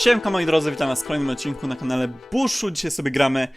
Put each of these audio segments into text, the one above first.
Siemka moi drodzy, witam was w kolejnym odcinku na kanale Bushu. Dzisiaj sobie gramy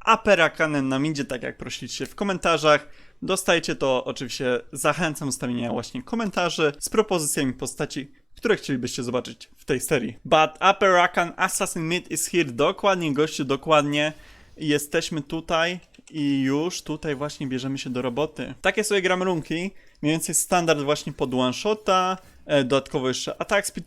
Aperakanen na midzie, tak jak prosiliście w komentarzach. Dostajecie to, oczywiście zachęcam do stawienia właśnie komentarzy z propozycjami postaci, które chcielibyście zobaczyć w tej serii. But Aperakan Assassin Mid is here, dokładnie gościu, dokładnie. Jesteśmy tutaj i już tutaj właśnie bierzemy się do roboty. Takie sobie gramy runki, mniej więcej standard właśnie pod one shota, dodatkowo jeszcze attack speed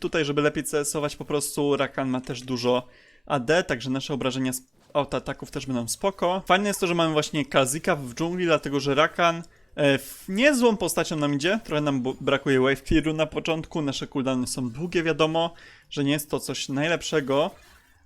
tutaj, żeby lepiej CS-ować po prostu. Rakan ma też dużo AD, także nasze obrażenia z autoataków też będą spoko. Fajne jest to, że mamy właśnie Kazika w dżungli, dlatego że Rakan e, niezłą postacią nam idzie. Trochę nam brakuje wave clearu na początku, nasze cooldowny są długie, wiadomo, że nie jest to coś najlepszego.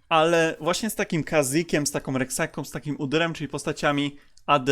Ale właśnie z takim Kazikiem, z taką Reksaką, z takim Udyrem, czyli postaciami AD,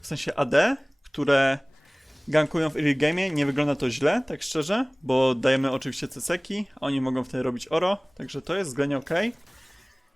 w sensie AD, które gankują w early game, nie wygląda to źle, tak szczerze, bo dajemy oczywiście ceceki, oni mogą wtedy robić oro, także to jest względnie ok.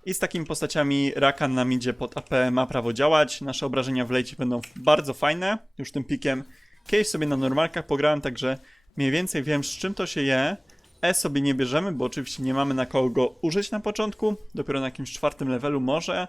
I z takimi postaciami Rakan nam idzie pod AP, ma prawo działać, nasze obrażenia w lejcie będą bardzo fajne, już tym pikiem kiedyś sobie na normalkach pograłem, także mniej więcej wiem z czym to się je. E sobie nie bierzemy, bo oczywiście nie mamy na kogo go użyć na początku, dopiero na jakimś czwartym levelu może,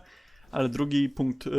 ale drugi punkt y,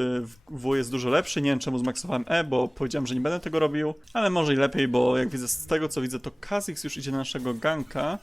w jest dużo lepszy. Nie wiem czemu zmaksowałem E, bo powiedziałem, że nie będę tego robił, ale może i lepiej, bo jak widzę z tego co widzę, to Kha'Zix już idzie na naszego ganka.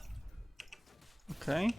Okej.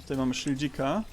Tutaj mamy shieldzika.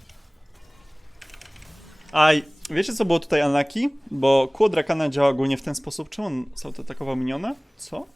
Aj, wiecie co było tutaj unlucky? Bo kło Drakana działa ogólnie w ten sposób. Czemu on atakował miniona? Co?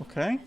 Okej.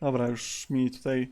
Dobra, już mi tutaj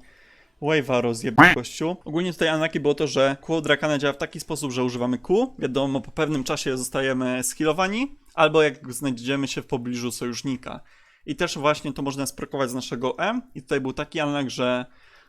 wave'a rozjebał gościu. Ogólnie tutaj unlucky było to, że kło Drakana działa w taki sposób, że używamy Q. Wiadomo, po pewnym czasie zostajemy skillowani, albo jak znajdziemy się w pobliżu sojusznika. I też właśnie to można sprokować z naszego M. I tutaj był taki unlock, że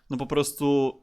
no po prostu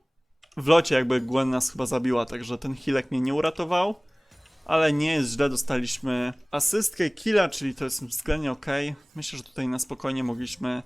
w locie jakby Gwen nas chyba zabiła, także ten healek mnie nie uratował. Ale nie jest źle, dostaliśmy asystkę i killa, czyli to jest względnie ok. Myślę, że tutaj na spokojnie mogliśmy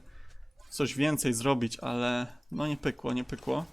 coś więcej zrobić, ale no nie pykło, nie pykło.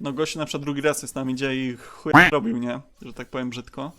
No gościu na przykład drugi raz jest nam idzie i chuj robił, nie? Że tak powiem brzydko.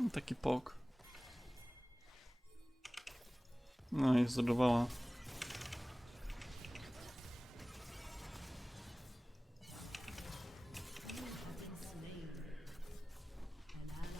No, taki pok. No i zdolowała.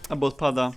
Albo odpada.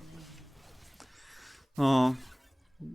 No,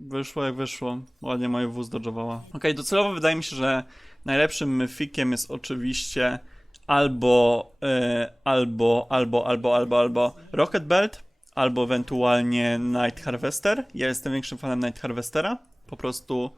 wyszło jak wyszło. Ładnie moje wóz dodżowała. Okej, docelowo wydaje mi się, że najlepszym myfikiem jest oczywiście albo, e, albo, albo, albo, albo, albo Rocket Belt, albo ewentualnie Night Harvester. Ja jestem większym fanem Night Harvestera. Po prostu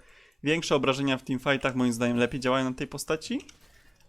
większe obrażenia w teamfightach moim zdaniem lepiej działają na tej postaci.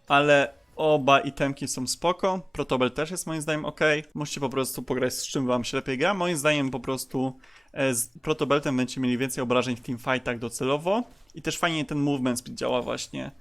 Ale oba itemki są spoko. Protobel też jest moim zdaniem ok. Musicie po prostu pograć z czym wam się lepiej gra. Moim zdaniem po prostu e, z Protobeltem będziecie mieli więcej obrażeń w teamfightach docelowo. I też fajnie ten movement speed działa właśnie.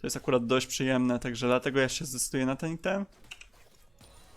To jest akurat dość przyjemne, także dlatego ja się zdecyduję na ten item.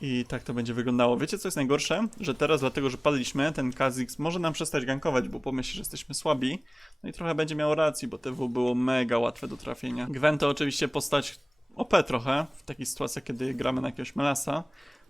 I tak to będzie wyglądało. Wiecie co jest najgorsze? Że teraz dlatego, że padliśmy, ten Kha'Zix może nam przestać gankować, bo pomyśli, że jesteśmy słabi. No i trochę będzie miał racji, bo TW było mega łatwe do trafienia. Gwen to oczywiście postać OP trochę, w takich sytuacjach, kiedy gramy na jakiegoś Melasa.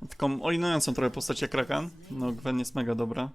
Taką olinującą trochę postać jak Rakan. No Gwen jest mega dobra.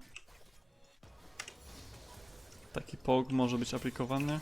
Taki pog może być aplikowany.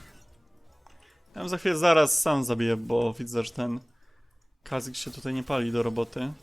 Ja za chwilę zaraz sam zabiję, bo widzę, że ten Kazik się tutaj nie pali do roboty.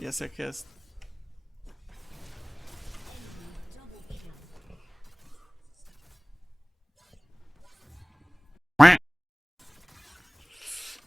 Jest jak jest.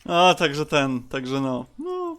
A, także ten, także no. No,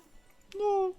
no.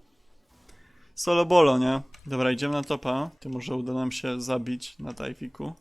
Solo bolo, nie? Dobra, idziemy na topa. Ty może uda nam się zabić na tajfiku.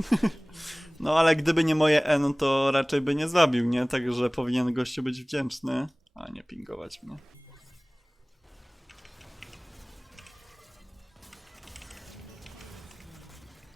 no ale gdyby nie moje no to raczej by nie zabił, nie? Także powinien gościu być wdzięczny, a nie pingować mnie.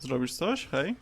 Zrobisz coś? Hej.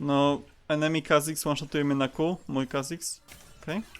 No, enemy Kha'Zix one-shotujemy na kół, mój Kazix, Okej. Okay.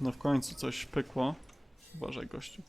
No w końcu coś pykło. Uważaj gościu.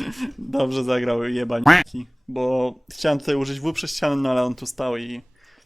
Dobrze zagrał jebańki bo chciałem tutaj użyć W przez ścianę, no ale on tu stał i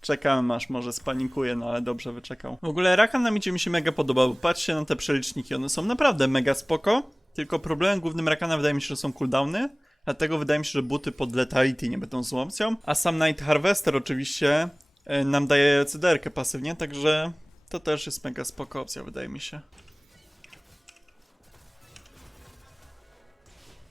czekałem aż może spanikuje, no ale dobrze wyczekał. W ogóle Rakan na micie mi się mega podobał, patrzcie na te przeliczniki, one są naprawdę mega spoko, tylko problemem głównym Rakana wydaje mi się, że są cooldowny, dlatego wydaje mi się, że buty pod Letality nie będą złą opcją, a sam Night Harvester oczywiście e, nam daje cyderkę pasywnie, także to też jest mega spoko opcja, wydaje mi się.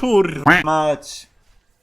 Kurwa mać.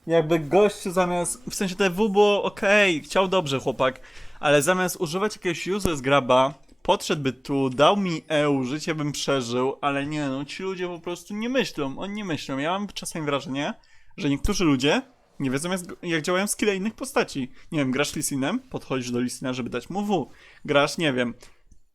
Jakby gościu zamiast, w sensie TW było okej, chciał dobrze chłopak, ale zamiast używać jakiegoś useless graba, podszedłby tu, dał mi EU, życie bym przeżył, ale nie no, ci ludzie po prostu nie myślą, oni nie myślą. Ja mam czasem wrażenie, że niektórzy ludzie nie wiedzą jak, jak działają skille innych postaci. Nie wiem, grasz Lisinem, podchodzisz do Lisina, żeby dać mu W. Grasz, nie wiem,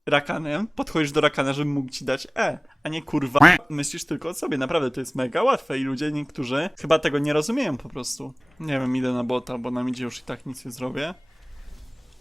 Rakanem, podchodzisz do Rakana, żeby mógł ci dać E, a nie kurwa myślisz tylko o sobie. Naprawdę to jest mega łatwe i ludzie niektórzy chyba tego nie rozumieją po prostu. Nie wiem, idę na bota, bo nam idzie już i tak nic nie zrobię.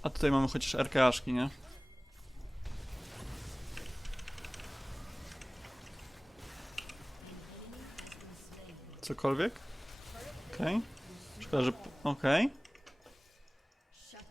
A tutaj mamy chociaż RKaszki, nie? Cokolwiek? Okej. Szkoda, że... Okej.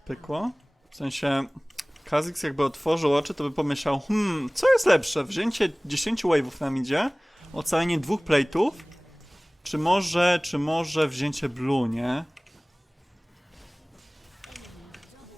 Pykło. W sensie... Kazix jakby otworzył oczy, to by pomyślał, hmm, co jest lepsze, wzięcie 10 wave'ów nam idzie, ocalenie dwóch plate'ów, czy może, czy może wzięcie blue, nie?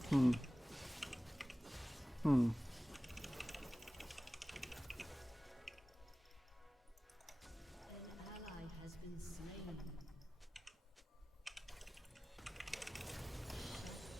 Hmm. Hmm.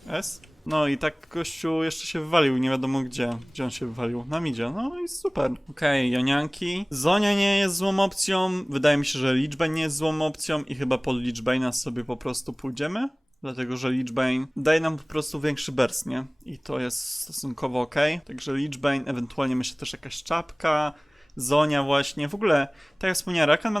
S? No i tak gościu jeszcze się wywalił, nie wiadomo gdzie. Gdzie on się wywalił? Nam idzie, no i super. Okej, Jonianki. Zonia nie jest złą opcją, wydaje mi się, że Lichbane nie jest złą opcją i chyba pod Lichbane'a sobie po prostu pójdziemy. Dlatego, że Lichbane daje nam po prostu większy burst, nie? I to jest stosunkowo ok. Także Lichbane, ewentualnie myślę też jakaś czapka, Zonia właśnie. W ogóle, tak jak wspomniałem, Rakan ma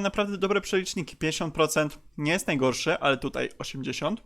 naprawdę dobre przeliczniki. 50% nie jest najgorszy, ale tutaj 80%,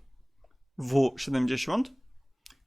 W 70%,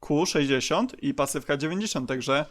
Q 60 i pasywka 90, także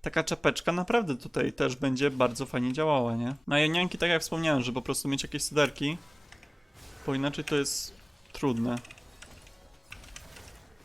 taka czapeczka naprawdę tutaj też będzie bardzo fajnie działała, nie? Na Janianki, tak jak wspomniałem, że po prostu mieć jakieś syderki, bo inaczej to jest trudne.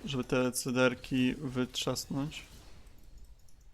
Żeby te cyderki wytrzasnąć.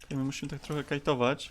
Okay, my musimy tak trochę kajtować.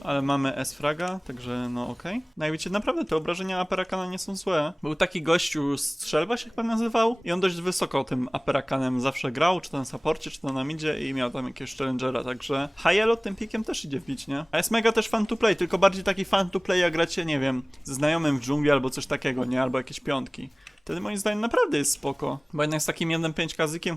Ale mamy S-fraga, także no okej. No i wiecie, naprawdę te obrażenia Aperakana nie są złe. Był taki gościu, Strzelba się chyba nazywał i on dość wysoko tym Aperakanem zawsze grał, czy to na supporcie, czy to na midzie i miał tam jakiegoś challengera, także Hayelo tym pikiem też idzie wbić, nie? A jest mega też fan to play, tylko bardziej taki fan to play jak gracie, nie wiem, ze znajomym w dżungli albo coś takiego, nie? Albo jakieś piątki. Wtedy moim zdaniem naprawdę jest spoko. Bo jednak z takim 1.5 kazykiem,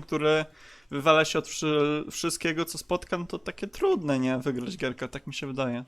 który wywala się od wszy wszystkiego, co spotkam, to takie trudne, nie? Wygrać gierkę, tak mi się wydaje.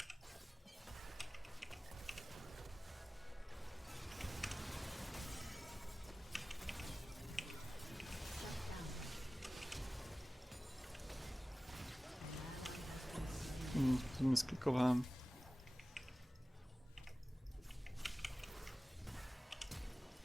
Mm, nie sklikowałem.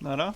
Nara?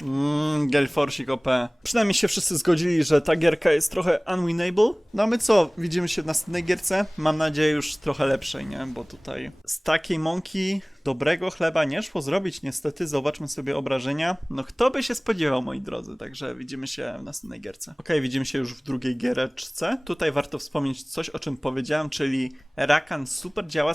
Mmm, Galeforsik OP. Przynajmniej się wszyscy zgodzili, że ta gierka jest trochę unwinnable. No a my co? Widzimy się w następnej gierce. Mam nadzieję już trochę lepszej, nie? Bo tutaj z takiej mąki dobrego chleba nie szło zrobić niestety. Zobaczmy sobie obrażenia. No kto by się spodziewał, moi drodzy. Także widzimy się w następnej gierce. Okej, widzimy się już w drugiej giereczce. Tutaj warto wspomnieć coś, o czym powiedziałem, czyli Rakan super działa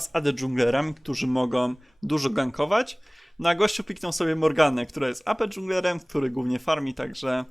z AD dżunglerami, którzy mogą dużo gankować. Na gościu piknął sobie Morganę, która jest AP dżunglerem, który głównie farmi, także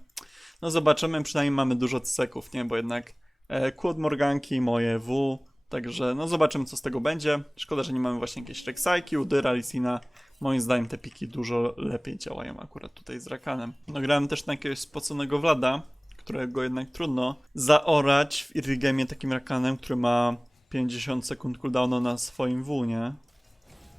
no zobaczymy, przynajmniej mamy dużo ceków, nie? Bo jednak e, Q od Morganki, moje W, także no zobaczymy co z tego będzie. Szkoda, że nie mamy właśnie jakiejś Rek'Sai, Udyra, Lisina. Moim zdaniem te piki dużo lepiej działają akurat tutaj z Rakanem. No grałem też na jakiegoś spoconego Vlada, którego jednak trudno zaorać w Irrigemie takim Rakanem, który ma 50 sekund cooldownu na swoim W, nie?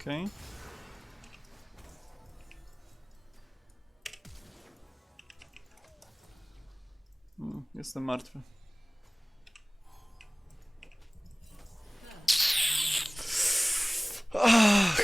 Okej. Okay. No, jestem martwy. Ach,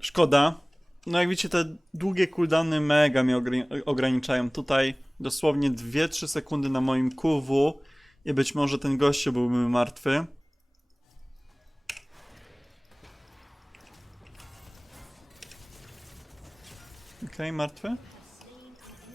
szkoda. No jak widzicie, te długie cooldowny mega mnie ogr ograniczają. Tutaj dosłownie 2-3 sekundy na moim QW i być może ten gościu byłby martwy. Okej, okay, martwy.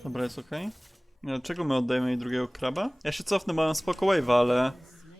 Dobra, jest okej. Okay. Dlaczego my oddajemy jej drugiego kraba? Ja się cofnę, bo mam spoko wave'a, ale...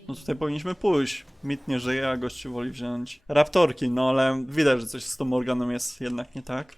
No tutaj powinniśmy pójść. Mit nie żyje, a gościu woli wziąć raptorki, no ale widać, że coś z tą Morganą jest jednak nie tak.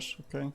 Flash, okej.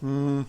Hmm.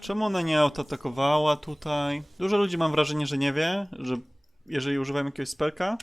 Czemu ona nie autoatakowała tutaj? Dużo ludzi mam wrażenie, że nie wie, że jeżeli używam jakiegoś spelka.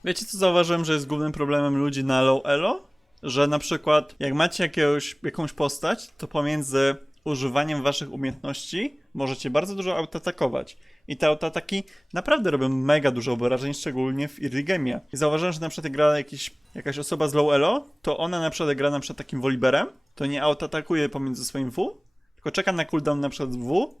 Wiecie co zauważyłem, że jest głównym problemem ludzi na low elo? Że na przykład jak macie jakiegoś, jakąś postać, to pomiędzy używaniem waszych umiejętności możecie bardzo dużo autoatakować. I te autoataki naprawdę robią mega dużo obrażeń, szczególnie w game'ie. I zauważyłem, że na przykład gra jakiś, jakaś osoba z low elo, to ona na przykład gra na przykład takim Voliberem, to nie autoatakuje pomiędzy swoim W, tylko czeka na cooldown na przykład W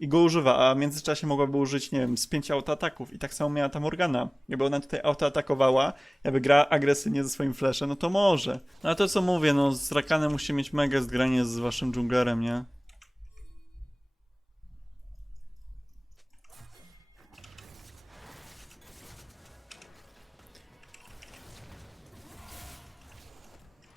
i go używa, a w międzyczasie mogłaby użyć, nie wiem, z pięciu autoataków i tak samo miała ta Morgana. Jakby ona tutaj autoatakowała, jakby gra agresywnie ze swoim flashem, no to może. No ale to co mówię, no z Rakanem musi mieć mega zgranie z waszym dżunglerem, nie?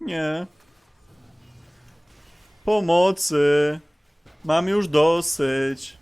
Nie. Pomocy. Mam już dosyć.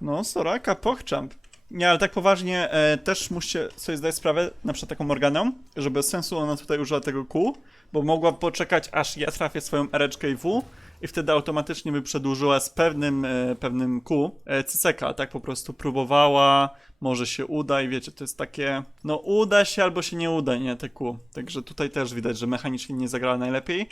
No, Soraka, PogChamp. Nie, ale tak poważnie, e, też musicie sobie zdać sprawę, na przykład taką Morganą, że bez sensu ona tutaj użyła tego Q, bo mogła poczekać, aż ja trafię swoją ereczkę i W i wtedy automatycznie by przedłużyła z pewnym, e, pewnym Q e, CCK, tak po prostu próbowała, może się uda i wiecie, to jest takie, no uda się albo się nie uda, nie, te Q. Także tutaj też widać, że mechanicznie nie zagrała najlepiej.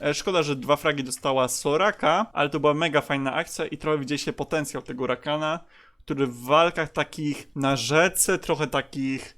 E, szkoda, że dwa fragi dostała Soraka, ale to była mega fajna akcja i trochę widzieliście potencjał tego Rakana, który w walkach takich na rzece, trochę takich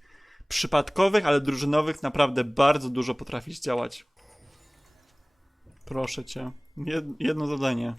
przypadkowych, ale drużynowych naprawdę bardzo dużo potrafi zdziałać. Proszę cię. Jed jedno zadanie.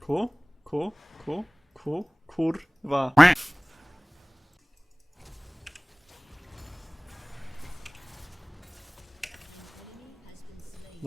Ku? Ku? Ku? Ku? Kurwa.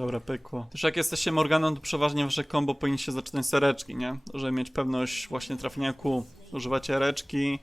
Dobra, pykło. Też jak jesteście Morganą, to przeważnie wasze combo powinniście zaczynać z ereczki, nie? Żeby mieć pewność właśnie trafienia kół. Używacie ereczki,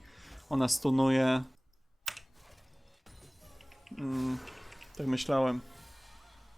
ona stunuje. Mm, tak myślałem.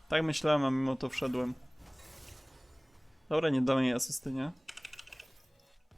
Tak myślałem, a mimo to wszedłem. Dobra, nie damy jej asysty, nie?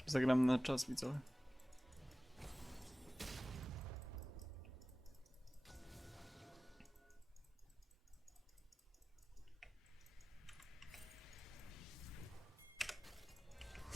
Zagram na czas, widzowie.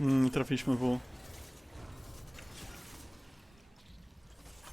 Mm, trafiliśmy w.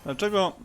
Dlaczego?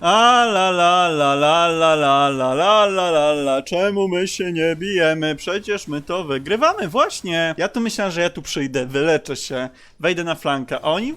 A la la la la la la la la la la la Czemu my się nie bijemy? Przecież my to wygrywamy, właśnie! Ja tu myślałem, że ja tu przyjdę, wyleczę się, wejdę na flankę, a oni...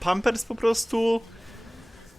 Pampers po prostu...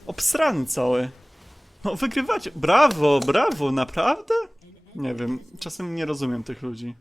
Obsrany cały. No wygrywacie. Brawo, brawo, naprawdę? Nie wiem, czasem nie rozumiem tych ludzi.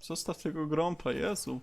Zostaw tego grąpa, Jezu.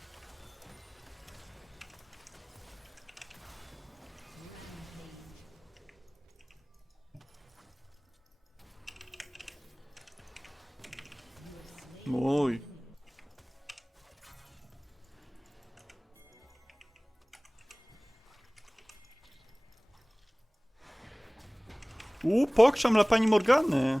Pokrzam dla pani Morgany.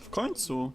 W końcu.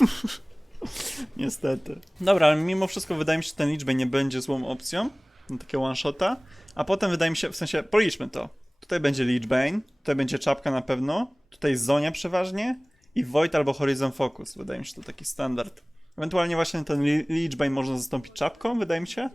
Niestety. Dobra, ale mimo wszystko wydaje mi się, że ten liczby nie będzie złą opcją na takie one-shota. A potem wydaje mi się, w sensie, policzmy to. Tutaj będzie Lichbane, tutaj będzie czapka na pewno, tutaj Zonia przeważnie i Void albo Horizon Focus. Wydaje mi się, to taki standard. Ewentualnie właśnie ten Li- Lichbane można zastąpić czapką, wydaje mi się.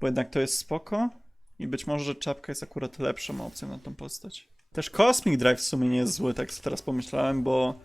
Bo jednak to jest spoko. I być może czapka jest akurat lepszą opcją na tą postać. Też Cosmic Drive w sumie nie jest zły, tak teraz pomyślałem, bo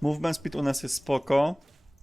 movement speed u nas jest spoko.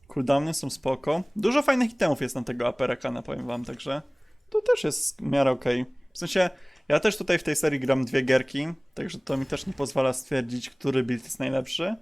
Cooldowny są spoko. Dużo fajnych itemów jest na tego Aperakana, powiem wam, także to też jest w miarę okej. W sensie, ja też tutaj w tej serii gram dwie gierki, także to mi też nie pozwala stwierdzić, który build jest najlepszy.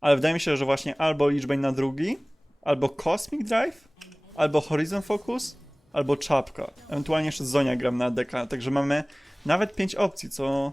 Ale wydaje mi się, że właśnie albo Lichbane na drugi, albo Cosmic Drive, albo Horizon Focus, albo Czapka. Ewentualnie jeszcze Zonia gram na ADK, także mamy nawet pięć opcji, co...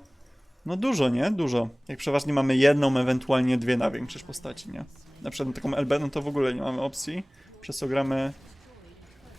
No dużo, nie? Dużo. Jak przeważnie mamy jedną, ewentualnie dwie na większość postaci, nie? Na przykład taką LB, no to w ogóle nie mamy opcji, przez co gramy...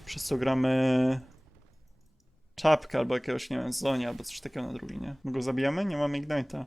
Przez co gramy... Czapkę albo jakiegoś, nie wiem, Zonia albo coś takiego na drugi, nie? My go zabijamy? Nie mamy Ignite'a.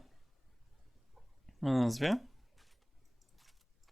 Na nazwie?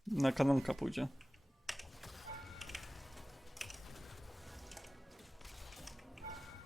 Na kanonka pójdzie.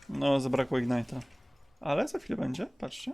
No, zabrakło Ignite'a. Ale za chwilę będzie, patrzcie.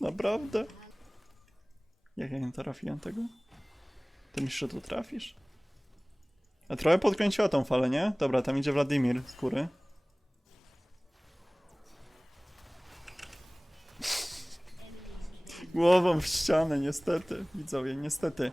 Naprawdę? Jak ja nie trafiłem tego? Ty myślisz, że to trafisz? A trochę podkręciła tą falę, nie? Dobra, tam idzie Wladimir z góry. Głową w ścianę, niestety. Widzowie, niestety.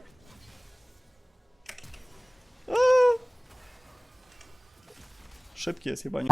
Szybki jest chyba, nie?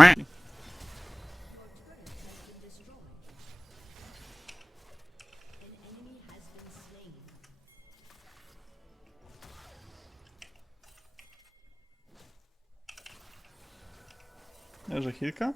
Chwilka.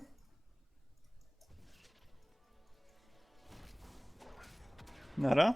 Nara.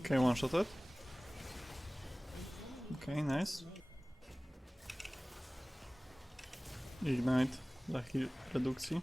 Okay, one shot it. Okay, nice. Ignite dla redukcji.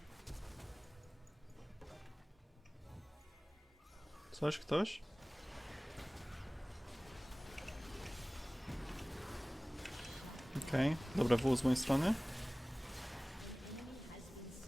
Coś, ktoś? Okej, dobra, W z mojej strony.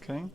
Okej.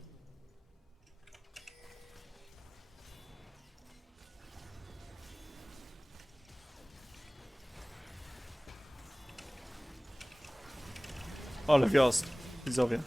Ale wjazd, widzowie.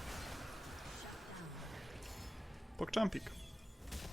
Pokczampik.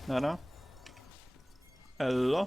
Nara. Ello.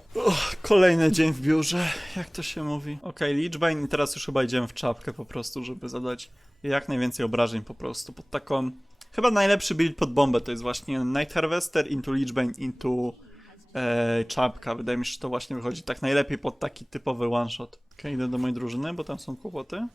Kolejny dzień w biurze, jak to się mówi. Okej, Lichbane i teraz już chyba idziemy w czapkę po prostu, żeby zadać jak najwięcej obrażeń po prostu pod taką... Chyba najlepszy build pod bombę to jest właśnie Night Harvester into Lichbane into e, czapka. Wydaje mi się, że to właśnie wychodzi tak najlepiej pod taki typowy one shot. Okej, idę do mojej drużyny, bo tam są kłopoty.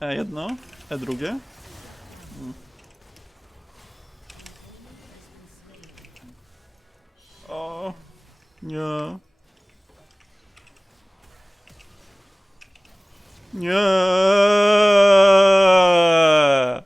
E jedno, E drugie. Mm. Nie. Nie.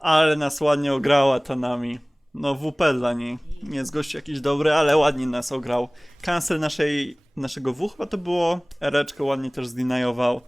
Ale nas ładnie ograła Tanami. No WP dla niej. Nie jest gość jakiś dobry, ale ładnie nas ograł. Cancel naszej, naszego W chyba to było. Ereczkę ładnie też zdinajował.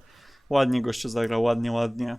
Ładnie gościu zagrał, ładnie, ładnie.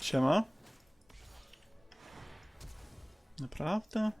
Siema. Naprawdę?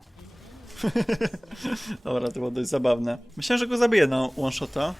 Dobra, to było dość zabawne. Myślałem, że go zabiję na one shota.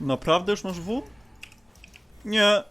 Naprawdę już masz W? Nie.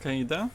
Okej, idę.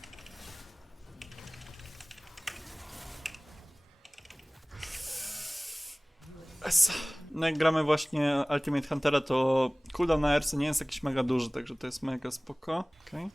Esa. No jak gramy właśnie Ultimate Huntera, to cooldown na RC nie jest jakiś mega duży, także to jest mega spoko. Okej.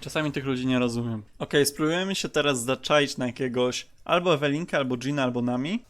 Czasami tych ludzi nie rozumiem. Okej, spróbujemy się teraz zaczaić na jakiegoś albo Ewelinkę, albo Gina, albo Nami.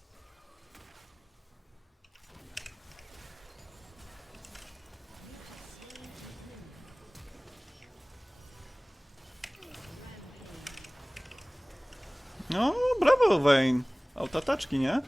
No, brawo Wayne. Autotaczki, nie?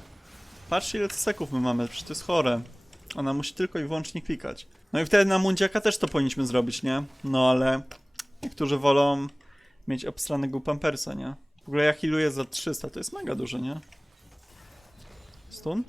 Patrzcie ile ceseków my mamy, przecież to jest chore. Ona musi tylko i wyłącznie klikać. No i wtedy na Mundziaka też to powinniśmy zrobić, nie? No ale niektórzy wolą mieć obstranego Pampersa, nie? W ogóle ja healuję za 300, to jest mega dużo, nie? Stun?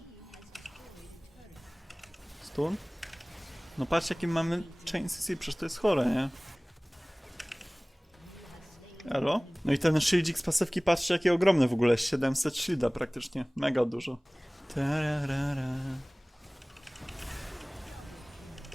Stun? No patrz jaki mamy chain CC, przecież to jest chore, nie? Elo? No i ten shieldzik z pasywki, patrzcie jaki ogromny w ogóle, 700 shielda praktycznie, mega dużo. Tararara.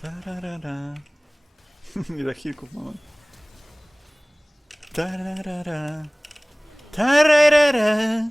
Tararara. Ile hilków mamy. Tararara. Tararara.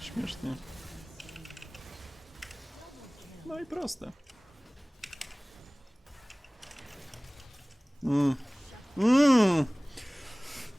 Śmiesznie. No i proste. Mm. Mm.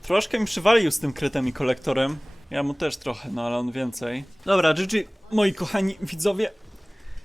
Troszkę mi przywalił z tym krytem i kolektorem. Ja mu też trochę, no ale on więcej. Dobra, GG, moi kochani widzowie.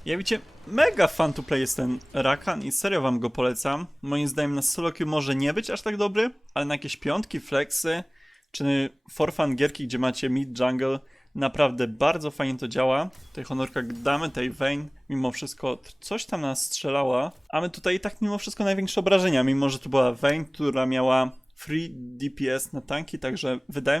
Ja wiecie, mega fan to play jest ten Rakan i serio wam go polecam. Moim zdaniem na solo queue może nie być aż tak dobry, ale na jakieś piątki, flexy, czy for fun gierki, gdzie macie mid jungle, naprawdę bardzo fajnie to działa. Tutaj honorka damy tej Vayne, mimo wszystko coś tam nas strzelała, a my tutaj i tak mimo wszystko największe obrażenia, mimo że to była Vayne, która miała free DPS na tanki, także wydaje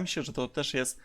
mi się, że to też jest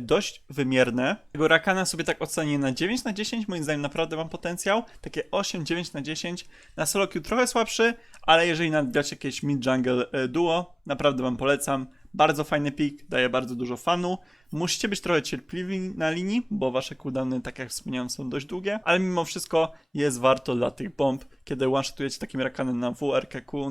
dość wymierne. Tego Rakana sobie tak ocenię na 9 na 10, moim zdaniem naprawdę mam potencjał. Takie 8-9 na 10. Na solo queue trochę słabszy, ale jeżeli nadgracie jakieś mid jungle e, duo, naprawdę wam polecam. Bardzo fajny pik, daje bardzo dużo fanu. Musicie być trochę cierpliwi na linii, bo wasze cooldowny, tak jak wspomniałem, są dość długie, ale mimo wszystko jest warto dla tych bomb, kiedy one-shotujecie takim rakanem na WRKQ,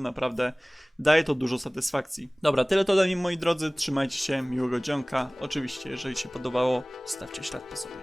naprawdę daje to dużo satysfakcji. Dobra, tyle to ode mnie moi drodzy, trzymajcie się, miłego dzionka. Oczywiście, jeżeli się podobało, stawcie ślad po sobie.